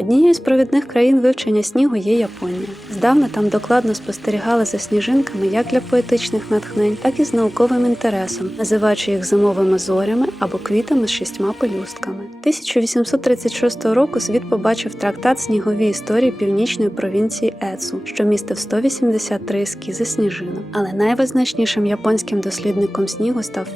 Однією з провідних країн вивчення снігу є Японія. Здавна там докладно спостерігали за сніжинками як для поетичних натхнень, так і з науковим інтересом, називаючи їх зимовими зорями або квітами з шістьма пелюстками. 1836 року світ побачив трактат снігові історії північної провінції Ецу, що містив 183 ескізи сніжинок. Але найвизначнішим японським дослідником снігу став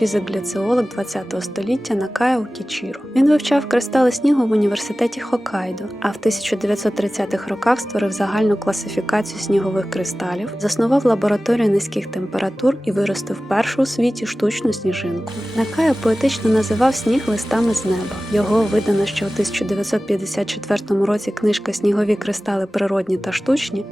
фізик-гляціолог ХХ століття Накао Кічіро. Він вивчав кристали снігу в університеті Хоккайдо, а в 1930-х роках створив загальну класифікацію снігових кристалів, заснував лабораторію низьких температур і виростив першу у світі штучну сніжинку. Накао поетично називав сніг листами з неба. Його видано ще у 1954 році книжка Снігові кристали природні та штучні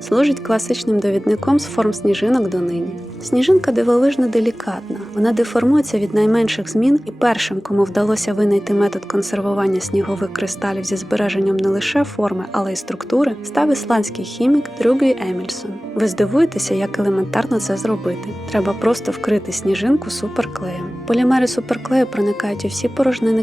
служить класичним довідником з форм сніжинок до нині. Сніжинка дивовижно делікатна. Вона деформується від найменших змін, і першим, кому вдалося винайти метод консервування снігових кристалів зі збереженням не лише форми, але й структури, став ісландський хімік Трюгві Емільсон. Ви здивуєтеся, як елементарно це зробити. Треба просто вкрити сніжинку суперклеєм. Полімери суперклею проникають у всі порожнини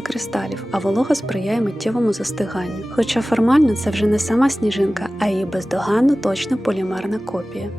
кристалів, а волога сприяє миттєвому застиганню. Хоча формально це вже не сама сніжинка, а її бездоганно точна полімерна копія.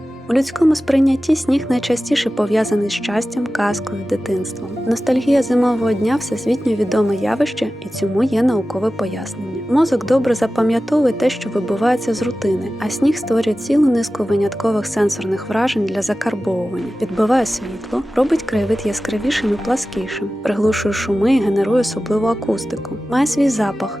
У людському сприйнятті сніг найчастіше пов'язаний з щастям, казкою, дитинством. Ностальгія зимового дня всесвітньо відоме явище, і цьому є наукове пояснення. Мозок добре запам'ятовує те, що вибивається з рутини, а сніг створює цілу низку виняткових сенсорних вражень для закарбовування, відбиває світло, робить краєвид яскравішим і пласкішим, приглушує шуми і генерує особливу акустику. Має свій запах,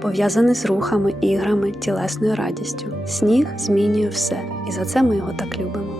пов'язаний з рухами, іграми, тілесною радістю. Сніг змінює все, і за це ми його так любимо.